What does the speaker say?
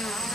Yeah.